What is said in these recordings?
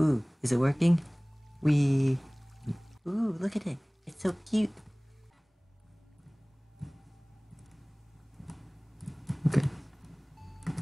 Ooh, is it working? We. Ooh, look at it. It's so cute. Okay.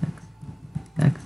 X. X.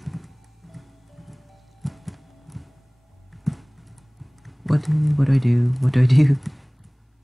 What do, what do I do? What do I do?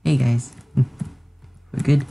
Hey guys. We're good?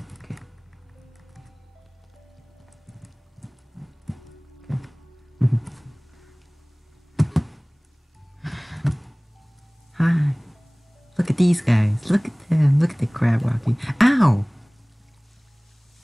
These guys. Look at them. Look at the crab walking. Ow!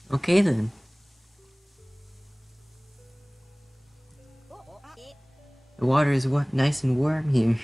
Okay then. The water is what nice and warm here.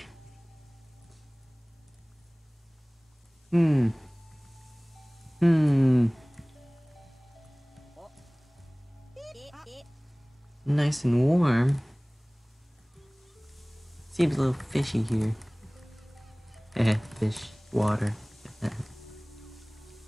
Hmm. Hmm. Nice and warm. Seems a little fishy here. Eh, fish, water.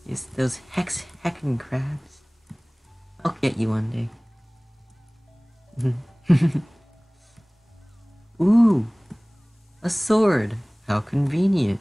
yes, those hex heckin' crabs. I'll get you one day. Ooh, a sword. How convenient.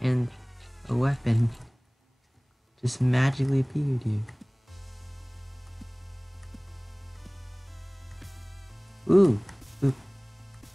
And a weapon just magically appeared here. Ooh, boop,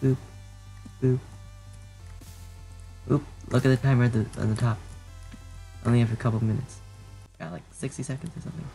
boop, boop. Look at the timer at the, on the top. Only have a couple minutes. Got like 60 seconds or something.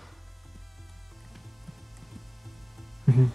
Mm-hmm.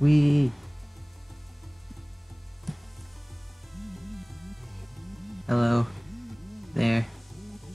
we. Hello. There.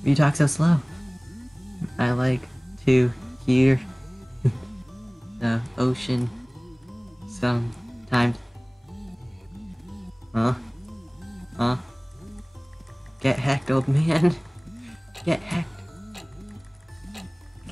You talk so slow. I like to hear the ocean sometimes. Huh? Huh? Get hacked, old man. Get hacked.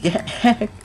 Get hacked.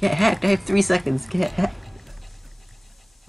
Get hacked. I have three seconds. Get hacked.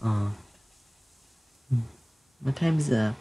Aw. My time's up.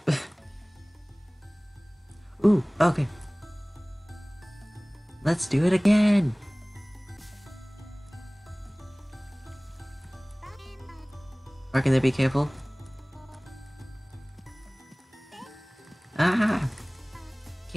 Ooh, okay. Let's do it again. Can they be careful?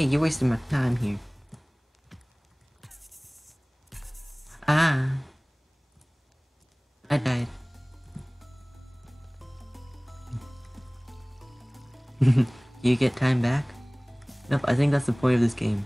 Okay, you're wasting my time here. Ah. I died. you get time back? Nope, I think that's the point of this game.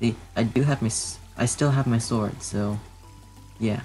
See, I do have my... I still have my sword, so... Yeah.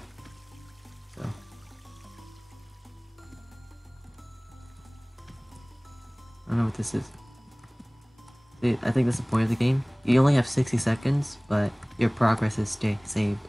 So... I don't know what this is. I think that's the point of the game. You only have 60 seconds, but your progress is stay saved.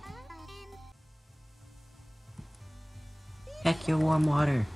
Heck your warm water.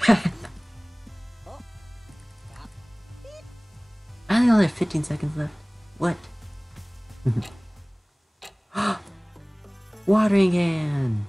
I only have 15 seconds left. What? Watering can!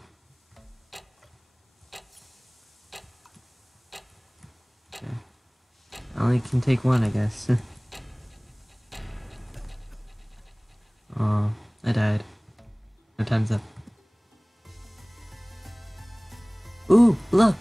Okay. I only can take one, I guess. oh, I died. No time's up. Ooh, look!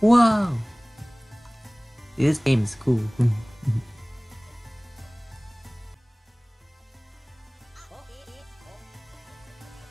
Whoa! This game is cool.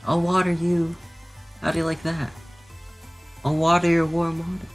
I'll water you. How do you like that? I'll water your warm water.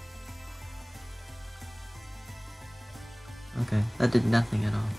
Okay, that did nothing at all.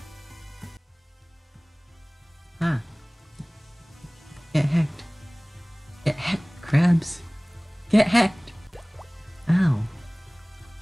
Huh. Get hacked. Get hacked, crabs. Get hacked. Ow.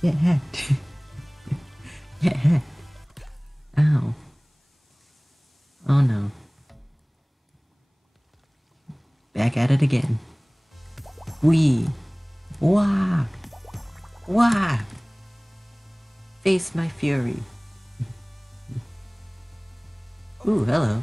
Get hacked. Get hacked. Ow. Oh no. Back at it again. Wee. Wah. Wah. Face my fury. Ooh, hello.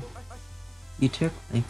You took my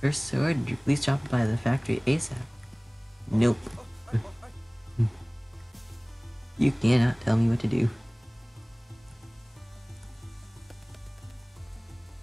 first sword. Please drop by the factory ASAP. Nope. you cannot tell me what to do.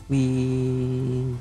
We.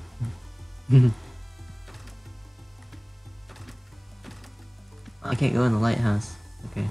I can't go in the lighthouse. Okay.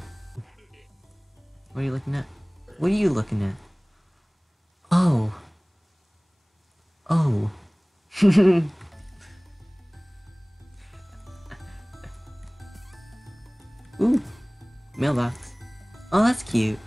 What are you looking at? What are you looking at? Oh. Oh. Ooh. Mailbox. Oh, that's cute.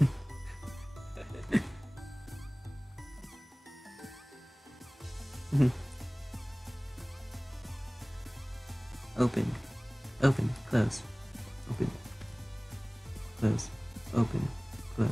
Open. Open. Close. Open. Close. Open. Close.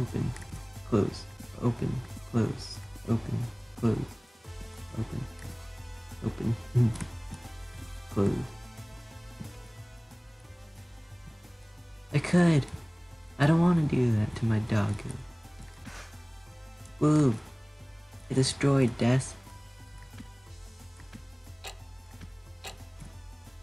Open. Close. Open. Close. Open. Close. Open. Open. Close. I could. I don't want to do that to my doggo. Woo. It destroyed Death.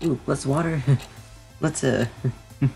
Ooh, let's water. let's uh.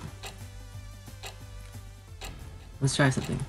let's try something.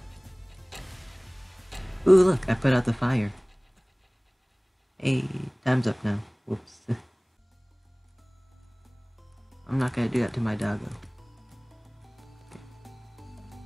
Ooh, look! I put out the fire. Hey, time's up now. Whoops. I'm not gonna do that to my doggo. Okay.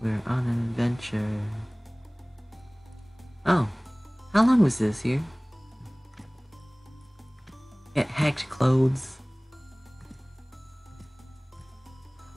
We're on an adventure. Oh, how long was this here? Get hacked clothes.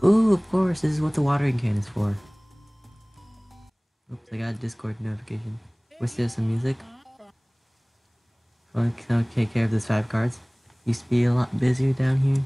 Ooh, of course, this is what the watering can is for. Oops, I got a Discord notification. Wish there some music? Well, can I take care of those five cards? Used to be a lot busier down here.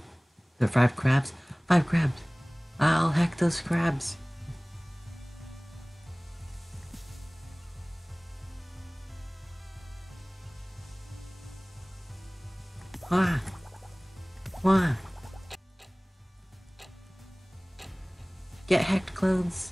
There are five crabs? Five crabs! I'll hack those crabs! Why? Why? Get hacked clothes.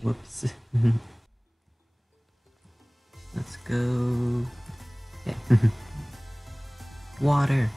Whoops. Go. Yeah. Mm-hmm. Water.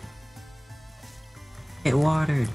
Get watered.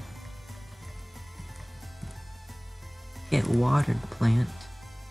Get watered, plant.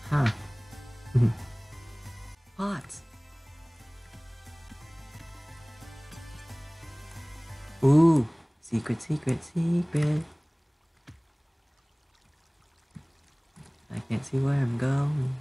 Huh. Mm-hmm. Pots. Ooh. Secret, secret, secret. I can't see where I'm going.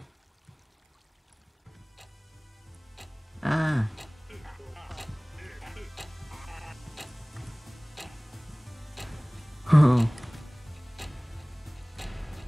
Oh.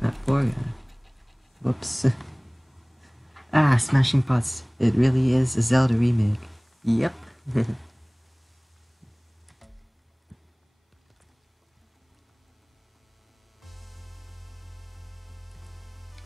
That poor guy. Whoops. ah, Smashing Pots. It really is a Zelda remake. Yep.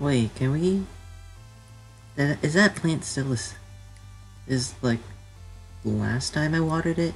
Wait, can we? Is that plant still is, is like The last time I watered it?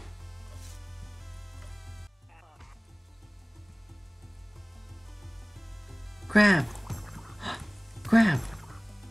Crab!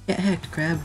Get hacked, crab!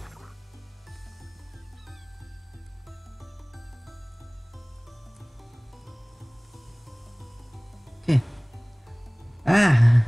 Okay. Ah!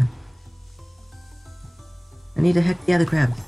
I need to hack the other crabs.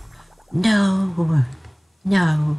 No! No!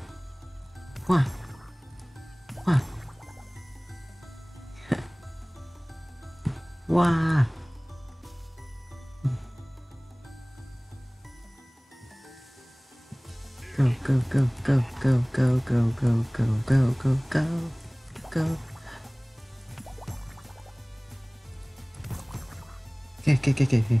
Okay, okay, okay,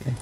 okay.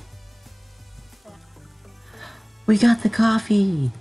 We got the coffee!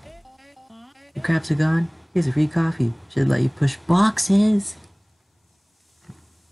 The crabs are gone. Here's a free coffee. Should let you push boxes.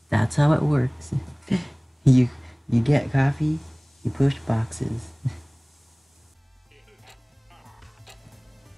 That's how it works. you you get coffee, you push boxes.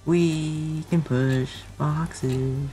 we can push boxes.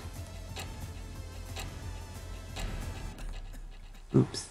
Oops.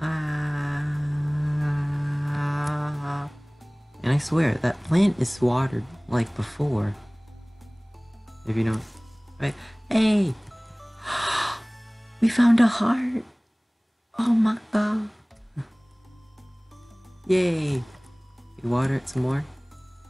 Ah. And I swear, that plant is watered like before. If you don't. Right? Hey! We found a heart! Oh my god. Yay! We water it some more.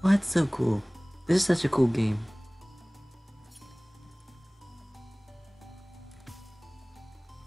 Oh, that's so cool. This is such a cool game.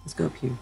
Let's go up here.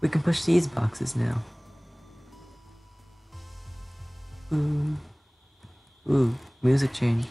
We can push these boxes now. Ooh. Ooh, music change.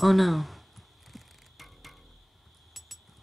Oh no.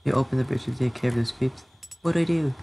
You open the bridge to take care of those creeps. What do I do?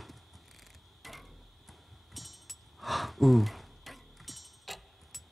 Ooh.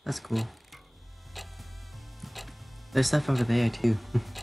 That's cool. There's stuff over there too.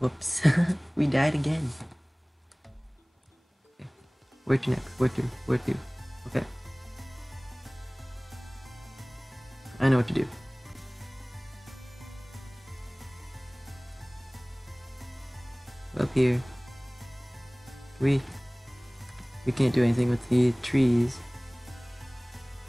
Whoops. we died again. Okay. Where to next? Where to? Where to? Okay. I know what to do. Up here. We we can't do anything with the trees.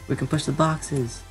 We can push the boxes.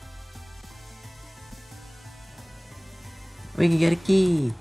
We can get a key.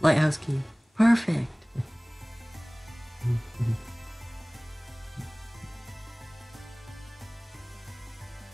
Lighthouse key. Perfect.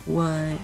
what?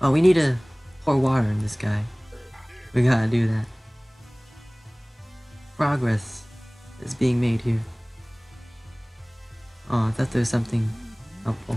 Oh, we need to pour water in this guy. We gotta do that. Progress is being made here. Oh, I thought there was something helpful.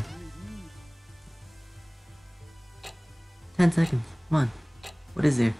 Ten seconds. Come on. What is there?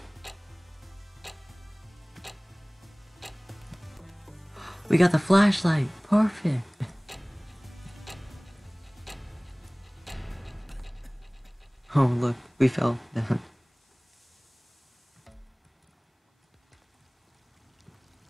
We got the flashlight. Perfect. Oh, look. We fell down.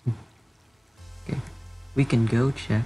Hmm. Okay. We can go check.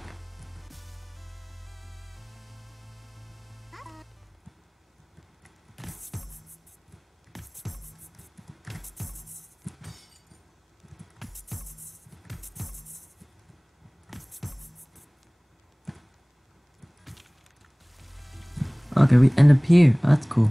Okay, we end up here. Oh, that's cool.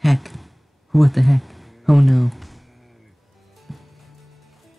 Heck. What the heck? Oh no.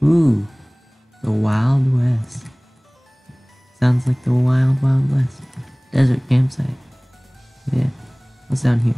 Ooh. The Wild West. Sounds like the Wild Wild West. Desert campsite. Yeah. What's down here?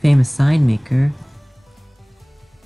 Famous sign maker.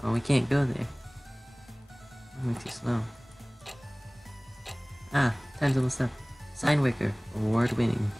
Oh, we can't go there. I'm too slow. Ah, time's almost up. Signwaker, award winning.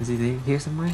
Is he here somewhere?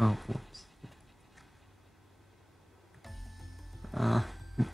Oh, whoops. Uh,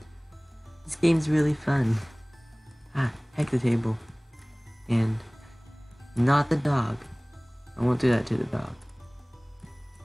this game's really fun. Ah, heck the table. And not the dog. I won't do that to the dog.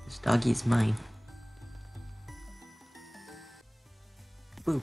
This doggy is mine. Boo.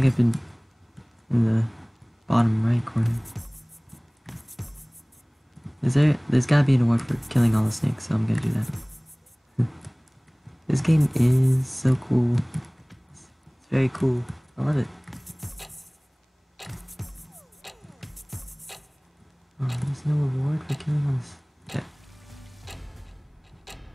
Think I've been in the bottom right corner. Is there? There's gotta be an award for killing all the snakes, so I'm gonna do that. this game is so cool. It's, it's very cool. I love it.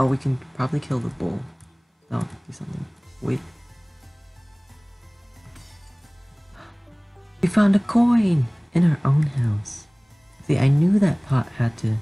Oh, we can probably kill the bull. No, do something. Wait. We found a coin in our own house. See, I knew that pot had to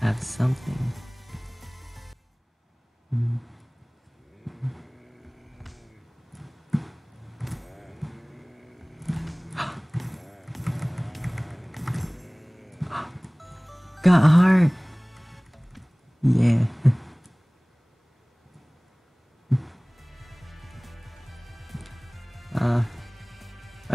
have something.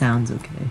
Sound's okay.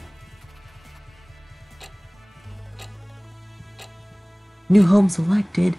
New home selected.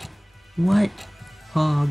What? Hog.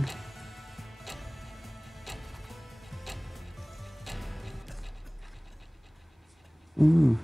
Ooh.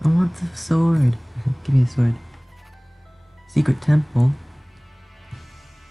I want the sword. Give me the sword. Secret temple.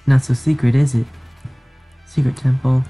Not so secret, is it? Secret temple.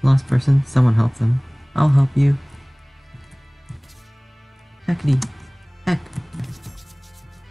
Lost person. Someone help them. I'll help you. Heckity. Heck.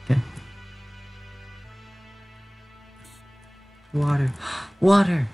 Okay. Water. Water!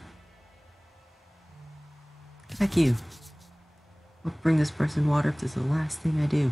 Heck you. I'll bring this person water if this is the last thing I do.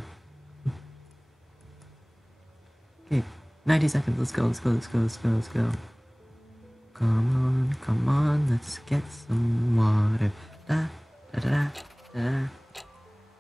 Okay, 90 seconds. Let's go, let's go, let's go, let's go, let's go. Come on, come on, let's get some water. Da, da, da, da.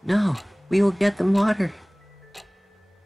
No, we will get them water.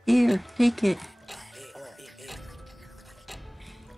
Here, take it.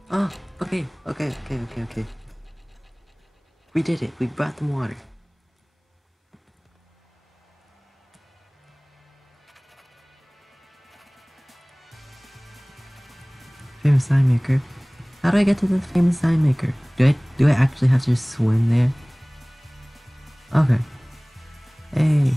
Oh, okay, okay, okay, okay, okay. We did it. We brought them water. Famous sign maker. How do I get to the famous sign maker? Do I do I actually have to just swim there? Okay. Hey.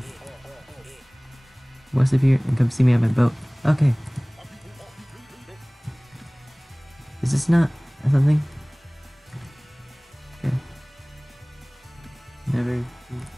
What's up here and come see me on my boat? Okay. Is this not something? Okay. Never.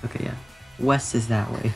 Okay, yeah. West is that way.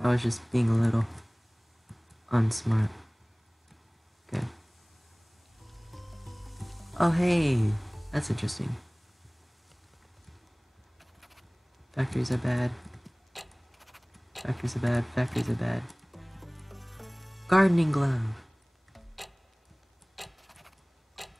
I was just being a little unsmart. Okay. Oh, hey! That's interesting. Factories are bad. Factories are bad. Factories are bad. Gardening glove.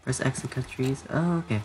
Press X to cut trees. Oh, okay.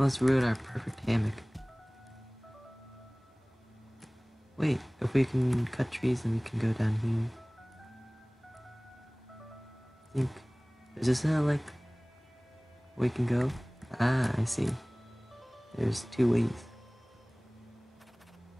Let's ruin our perfect hammock. Wait, if we can cut trees, then we can go down here. I think. Is this not like we can go? Ah, I see. There's two ways.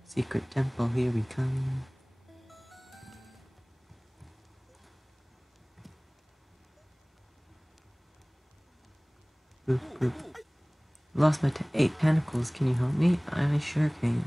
Secret temple, here we come. Boop, boop. Lost my eight tentacles. Can you help me? I sure can.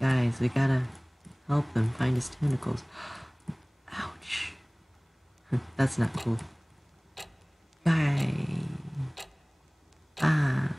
Guys, we gotta help them find his tentacles. Ouch. That's not cool. Guy. Ah.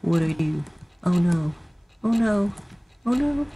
What do I do? Oh no. Oh no. Oh no.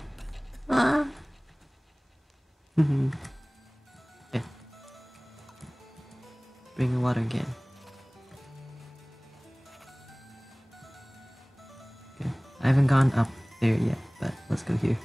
I haven't gone up there yet, but let's go here.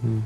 Mhm.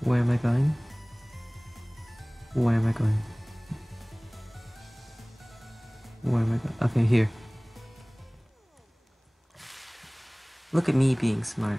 Where am I going? Where am I going? Where am I going? Okay, here. Look at me being smart.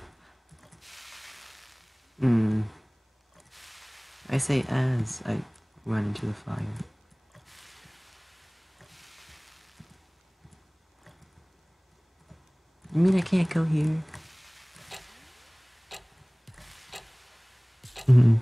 Hmm. I say as I run into the fire. You mean I can't go here? Mm-hmm.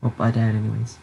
Well, I died anyways.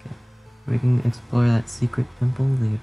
Okay. We can explore that secret temple later.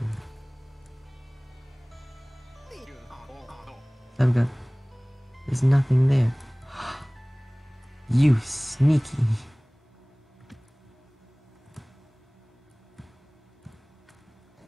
I've got... There's nothing there. You sneaky.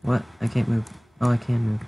What? I can't move. Oh, I can move.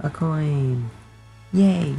A coin! Yay!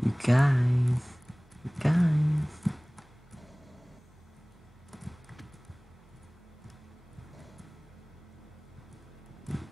you guys. You guys.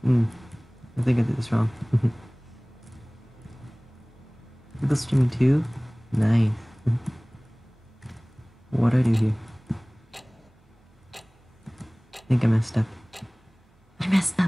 Hmm. I think I did this wrong. Google streaming too? Nice. what do I do here? I think I messed up. I messed up,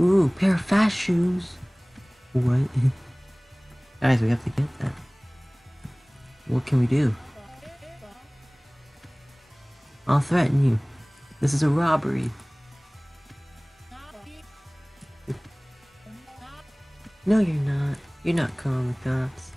Ooh, pair of fast shoes. What? Guys, we have to get that. What can we do? I'll threaten you. This is a robbery. No, you're not. You're not calling the cops.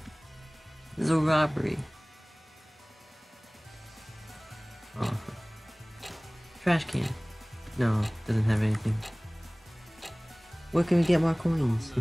This is a robbery. Oh. Trash can. No, doesn't have anything. Where can we get more coins?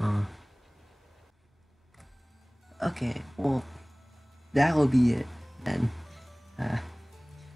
uh. Okay, well, that will be it then. Uh,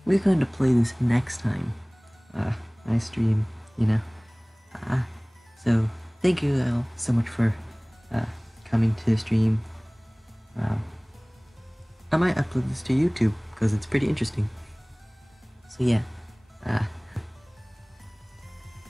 we're going to play this next time. Uh, I stream, you know. Uh, so, thank you all so much for uh, coming to the stream. Uh, I might upload this to YouTube because it's pretty interesting. So yeah, uh,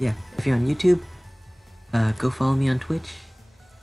yeah. If you're on YouTube, uh, go follow me on Twitch.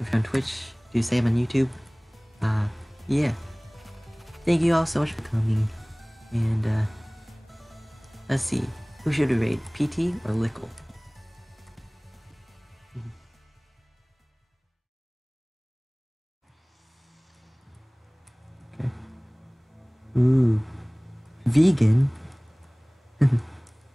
If you're on Twitch, do say I'm on YouTube. Uh, yeah. Thank you all so much for coming. And uh, let's see, who should we rate, PT or Lickle? Okay. Ooh, vegan.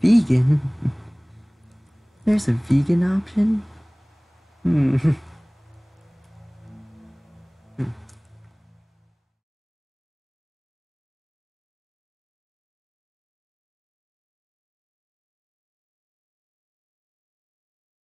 Vegan? There's a vegan option? Hmm.